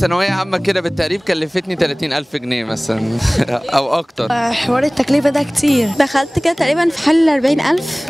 ثانوية عامة كده بالتقريب كلفتني 30000 جنيه مثلا أو أكتر. حوار التكلفة ده كتير. دخلت كده تقريبا في حل 40000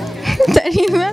تقريبا.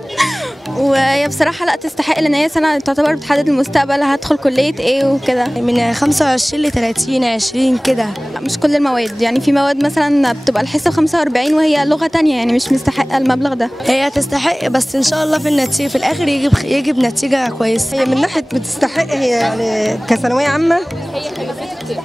وهي بصراحة لا تستحق لأن هي سنة تعتبر بتحدد المستقبل هدخل كلية إيه وكده. من 25 ل 30 20 كده. مش كل المواد. يعني في مواد مثلا بتبقى الحصة 45 وهي لغة تانية يعني مش مستحقة المبلغ ده. هي تستحق بس إن شاء الله في النتيجة في الآخر يجي بخ- يجي بنتيجة كويسة. هي من ناحية بتستحق هي يعني كثانوية عامة؟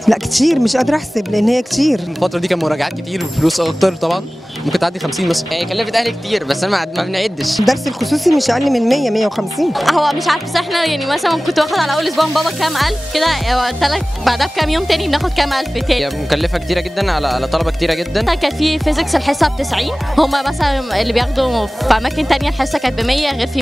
لا كتير مش قادرة أحسب لأن هي كتير. الفترة دي كان مراجعات كتير وفلوس أكتر طبعا ممكن تعدي 50 مثلا. يعني كلفت أهلي كتير بس أنا ما ما بنعدش. الدرس الخصوصي مش أقل من 100 150 هو مش عارف بس إحنا يعني مثلا كنت واخد على أول أسبوع من بابا كام ألف كده تلات بعدها بكام يوم تاني بناخد كام ألف تاني. هي مكلفة كتيرة جدا على على طلبة كتيرة جدا. كان في فيزيكس الحصة ب 90 هما مثلا اللي بياخدوا في أماكن تانية الحصة كانت ب 100 غير في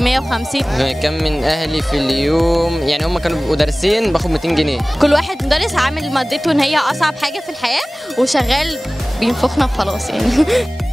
150 كم من أهلي في اليوم يعني هم كانوا بيبقوا دارسين باخد 200 جنيه. كل واحد مدرس عامل مادته إن هي أصعب حاجة في الحياة وشغال بينفخنا وخلاص يعني.